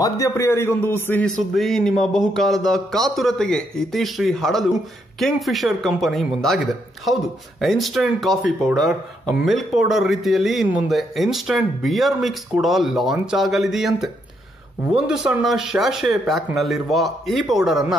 ಮದ್ಯಪ್ರಿಯರಿಗೊಂದು ಸಿಹಿ ಸುದ್ದಿ. ನಿಮ್ಮ ಬಹುಕಾಲದ ಕಾತುರತೆಗೆ ಇತಿಶ್ರೀ ಹಡಲು ಕಿಂಗ್ ಫಿಶರ್ ಕಂಪನಿ ಮುಂದಾಗಿದೆ. ಹೌದು, instant coffee powder, milk powder ರೀತಿಯಲ್ಲಿ ಇನ್ ಮುಂದೆ ಇನ್ಸ್ಟೆಂಟ್ ಬಿಯರ್ ಮಿಕ್ಸ್ ಕೂಡ ಲಾಂಚ್ ಆಗಲಿದೆಯಂತೆ. ಒಂದು ಸಣ್ಣ ಶಾಶೆ ಪ್ಯಾಕ್ನಲ್ಲಿರುವ ಈ ಪೌಡರ್ ಅನ್ನ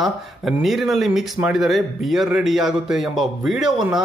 ನೀರಿನಲ್ಲಿ ಮಿಕ್ಸ್ ಮಾಡಿದರೆ ಬಿಯರ್ ರೆಡಿ ಆಗುತ್ತೆ ಎಂಬ ವಿಡಿಯೋವನ್ನ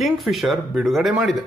ಕಿಂಗ್ ಫಿಶರ್ ಬಿಡುಗಡೆ ಮಾಡಿದೆ.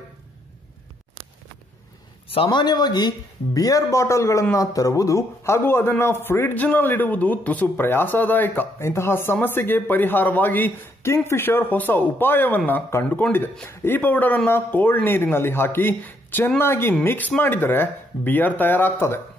ಸಾಮಾನ್ಯವಾಗಿ ಬಿಯರ್ ಬಾಟಲ್ಗಳನ್ನು ತರುವುದು ಹಾಗೂ ಅದನ್ನ ಫ್ರಿಡ್ಜ್ನಲ್ಲಿಡುವುದು ತುಸು ಪ್ರಯಾಸದಾಯಕ. ಇಂತಹ ಸಮಸ್ಯೆಗೆ ಪರಿಹಾರವಾಗಿ ಕಿಂಗ್ ಫಿಶರ್ ಹೊಸ ಉಪಾಯವನ್ನ ಕಂಡುಕೊಂಡಿದೆ. ಈ ಪೌಡರ್ ಅನ್ನ ಕೋಲ್ಡ್ ನೀರಿನಲ್ಲಿ ಹಾಕಿ ಚೆನ್ನಾಗಿ ಮಿಕ್ಸ್ ಮಾಡಿದರೆ ಬಿಯರ್ ತಯಾರಾಗ್ತದೆ.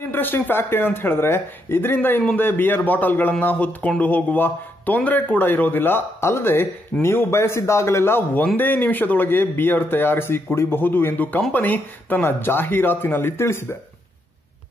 ಇಂಟ್ರೆಸ್ಟಿಂಗ್ ಫ್ಯಾಕ್ಟ್ ಏನಂತ ಹೇಳಿದ್ರೆ, ಇದರಿಂದ ಇನ್ಮುಂದೆ ಬಿಯರ್ ಬಾಟಲ್ಗಳನ್ನ ಹೊತ್ಕೊಂಡು ಹೋಗುವ ತೊಂದರೆ ಕೂಡ ಇರೋದಿಲ್ಲ. ಅಲ್ಲದೆ ನೀವು ಬಯಸಿದ್ದಾಗಲೆಲ್ಲ ಒಂದೇ ನಿಮಿಷದೊಳಗೆ ಬಿಯರ್ ತಯಾರಿಸಿ ಕುಡಿಬಹುದು ಎಂದು ಕಂಪನಿ ತನ್ನ ಜಾಹೀರಾತಿನಲ್ಲಿ ತಿಳಿಸಿದೆ.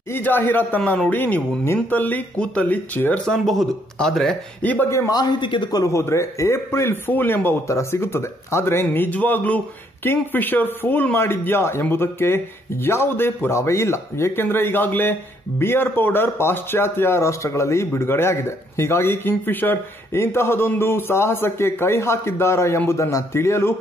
ಈ ಜಾಹೀರಾತನ್ನ ನೋಡಿ ನೀವು ನಿಂತಲ್ಲಿ ಕೂತಲ್ಲಿ ಚೇರ್ಸ್ ಅನ್ಬಹುದು. ಆದ್ರೆ, ಈ ಬಗ್ಗೆ ಮಾಹಿತಿ ಕಿದುಕಲು ಹೋದ್ರೆ ಏಪ್ರಿಲ್ ಫೂಲ್ ಎಂಬ ಉತ್ತರ ಸಿಗುತ್ತದೆ. ಆದ್ರೆ, ನಿಜವಾಗ್ಲೂ ಕಿಂಗ್ ಫಿಶರ್ ಫೂಲ್ ಮಾಡಿದ್ಯಾ ಎಂಬುದಕ್ಕೆ ಯಾವುದೇ ಪುರಾವೆ ಇಲ್ಲ. ಏಕೆಂದ್ರೆ ಈಗಾಗಲೇ ಬಿಯರ್ ಪೌಡರ್ ಪಾಶ್ಚಾತ್ಯ ರಾಷ್ಟ್ರಗಳಲ್ಲಿ ಬಿಡುಗಡೆಯಾಗಿದೆ. ಹೀಗಾಗಿ ಕಿಂಗ್ ಫಿಶರ್ ಇಂತಹದೊಂದು ಸಾಹಸಕ್ಕೆ ಕೈ ಹಾಕಿದ್ದಾರಾ ಎಂಬುದನ್ನು ತಿಳಿಯಲು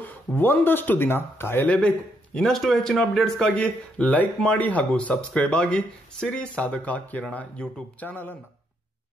ಒಂದಷ್ಟು ದಿನ ಕಾಯಲೇಬೇಕು. ಇನ್ನಷ್ಟು ಹೆಚ್ಚಿನ ಅಪ್ಡೇಟ್ಸ್ಗಾಗಿ ಲೈಕ್ ಮಾಡಿ ಹಾಗೂ ಸಬ್ಸ್ಕ್ರೈಬ್ ಆಗಿ ಸಿರಿ ಸಾಧಕ ಕಿರಣ ಯೂಟ್ಯೂಬ್ ಚಾನಲನ್ನು.